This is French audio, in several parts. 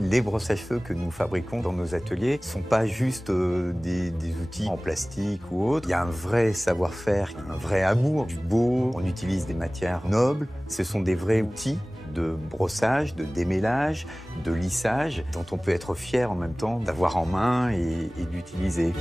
Les brosses à cheveux que nous fabriquons dans nos ateliers ne sont pas juste euh, des, outils en plastique ou autre. Il y a un vrai savoir-faire, un vrai amour du beau. On utilise des matières nobles. Ce sont des vrais outils de brossage, de démêlage, de lissage, dont on peut être fier en même temps d'avoir en main et d'utiliser.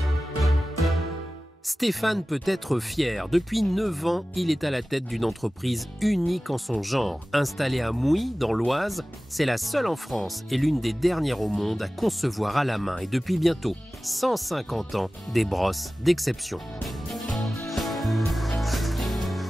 Stéphane peut être fier. Depuis 9 ans, il est à la tête d'une entreprise unique en son genre. Installée à Mouy, dans l'Oise, c'est la seule en France et l'une des dernières au monde à concevoir à la main et depuis bientôt 150 ans des brosses d'exception.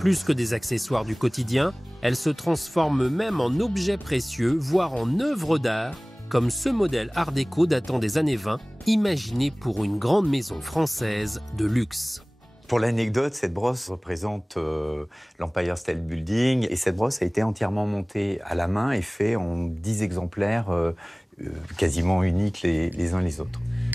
Plus que des accessoires du quotidien, elles se transforment même en objets précieux, voire en œuvres d'art comme ce modèle art déco datant des années 20, imaginé pour une grande maison française de luxe. Pour l'anecdote, cette brosse représente euh, l'Empire State Building et cette brosse a été entièrement montée à la main et faite en 10 exemplaires euh, euh, quasiment uniques les, les uns les autres.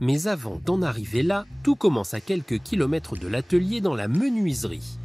Mais avant d'en arriver là, tout commence à quelques kilomètres de l'atelier dans la menuiserie.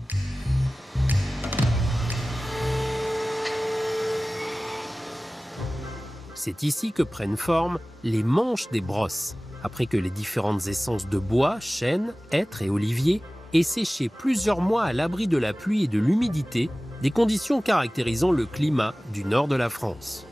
C'est ici que prennent forme les manches des brosses, après que les différentes essences de bois, chêne, hêtre et olivier aient séché plusieurs mois à l'abri de la pluie et de l'humidité, des conditions caractérisant le climat du nord de la France.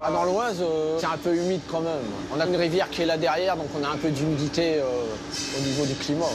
L'Oise, euh, c'est un peu humide quand même. On a une rivière qui est là derrière, donc on a un peu d'humidité euh, au niveau du climat.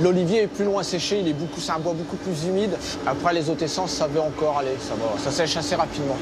L'olivier est plus loin séché, il est beaucoup, c'est un bois beaucoup plus humide. Après, les autres essences, ça veut encore aller, ça va, ça sèche assez rapidement.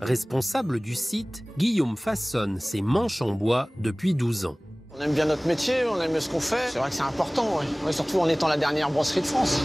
Responsable du site, Guillaume façonne ses manches en bois depuis 12 ans. On aime bien notre métier, on aime ce qu'on fait. C'est vrai que c'est important, ouais. surtout en étant la dernière brosserie de France.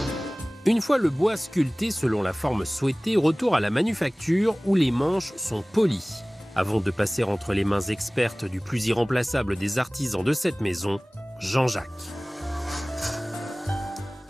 Une fois le bois sculpté selon la forme souhaitée, retour à la manufacture où les manches sont polies. Avant de passer entre les mains expertes du plus irremplaçable des artisans de cette maison, Jean-Jacques.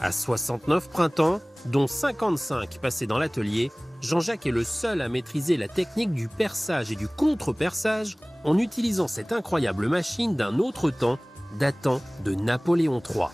À 69 printemps, dont 55 passés dans l'atelier, Jean-Jacques est le seul à maîtriser la technique du perçage et du contre-perçage en utilisant cette incroyable machine d'un autre temps datant de Napoléon III.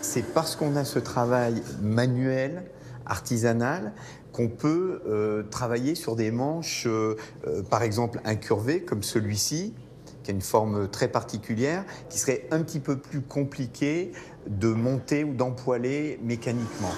C'est parce qu'on a ce travail manuel, artisanal, qu'on peut euh, travailler sur des manches, euh, euh, par exemple incurvées comme celui-ci, qui a une forme très particulière, qui serait un petit peu plus compliqué de monter ou d'empoiler mécaniquement.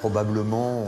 Probablement,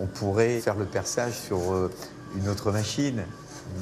on, pourrait faire le perçage sur euh, une autre machine.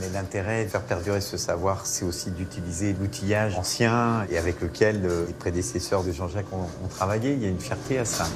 Mais l'intérêt de faire perdurer ce savoir, c'est aussi d'utiliser l'outillage ancien et avec lequel euh, les prédécesseurs de Jean-Jacques ont, ont travaillé. Il y a une fierté à ça.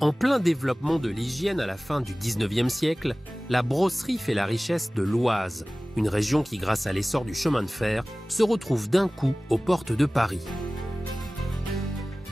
En plein développement de l'hygiène à la fin du 19e siècle, la brosserie fait la richesse de l'Oise, une région qui, grâce à l'essor du chemin de fer, se retrouve d'un coup aux portes de Paris.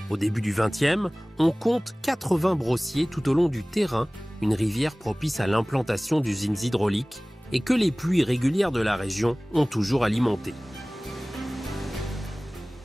Au début du XXe, on compte 80 brossiers tout au long du terrain, une rivière propice à l'implantation d'usines hydrauliques et que les pluies régulières de la région ont toujours alimenté.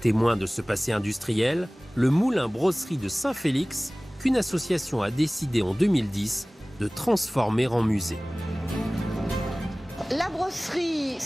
Témoin de ce passé industriel, le moulin brosserie de Saint-Félix, qu'une association a décidé en 2010 de transformer en musée. La brosserie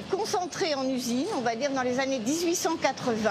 s'est concentrée en usine, on va dire dans les années 1880.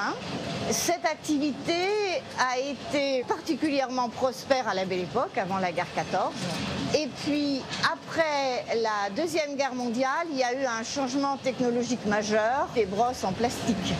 Cette activité a été particulièrement prospère à la belle époque, avant la guerre 14. Et puis, après la Deuxième Guerre mondiale, il y a eu un changement technologique majeur, des brosses en plastique.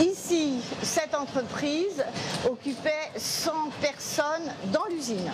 Ici, cette entreprise occupait 100 personnes dans l'usine,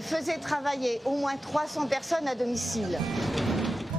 faisait travailler au moins 300 personnes à domicile.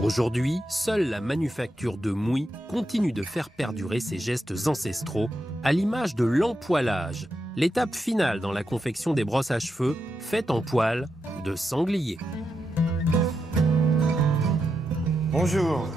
Aujourd'hui, seule la manufacture de mouille continue de faire perdurer ses gestes ancestraux, à l'image de l'empoilage, l'étape finale dans la confection des brosses à cheveux faites en poil de sanglier. Bonjour.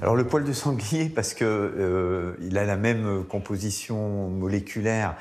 Alors le poil de sanglier, parce qu'il euh, a la même composition moléculaire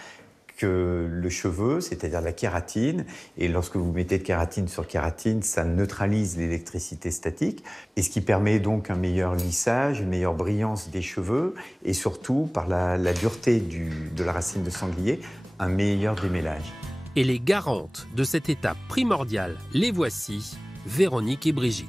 que le cheveu, c'est-à-dire la kératine. Et lorsque vous mettez de kératine sur kératine, ça neutralise l'électricité statique, et ce qui permet donc un meilleur lissage, une meilleure brillance des cheveux, et surtout, par la, la dureté du, de la racine de sanglier, un meilleur démêlage. Et les garantes de cette étape primordiale, les voici, Véronique et Brigitte.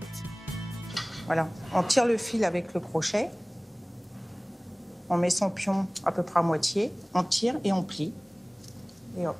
Voilà, on tire le fil avec le crochet. On met son pion à peu près à moitié, on tire et on plie. Et hop.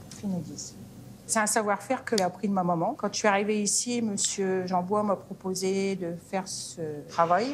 C'est un savoir-faire que j'ai appris de ma maman. Quand je suis arrivée ici, Monsieur Jean-Bois m'a proposé de faire ce travail.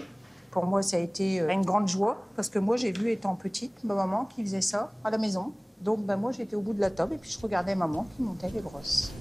Pour moi, ça a été euh, une grande joie parce que moi, j'ai vu étant petite ma maman qui faisait ça à la maison. Donc, ben, moi, j'étais au bout de la table et puis je regardais maman qui montait les grosses.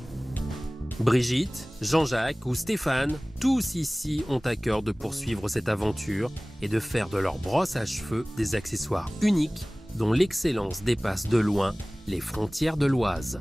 Brigitte, Jean-Jacques ou Stéphane, tous ici ont à cœur de poursuivre cette aventure et de faire de leur brosse à cheveux des accessoires uniques dont l'excellence dépasse de loin les frontières de l'Oise.